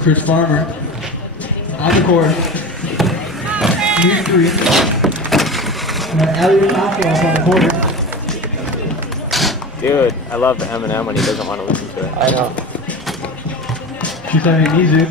Chris Farmer on the court. New three. And then Elliot Knockoff on the quarter. Dude, I love the Eminem when he doesn't want to listen to it. I know. She's having Mizu.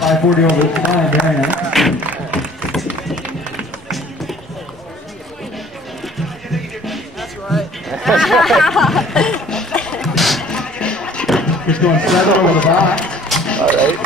540 over the line, very nice. Just going seven over the box. All right.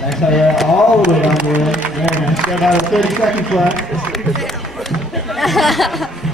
Back side rail all the way down the way. Very nice. Got about 30 seconds left.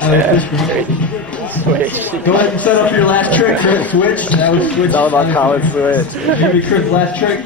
Elliot Switch. Go ahead and set up your last trick, Chris. Switch. That was switch. It's all about Colin Switch. Give me Chris' last trick.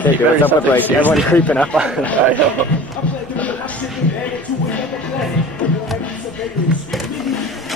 Okay, dude, what's up with like everyone creeping up on? I know.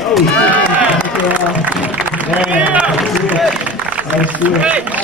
Oh, shit. Very nice switch. Nice switch.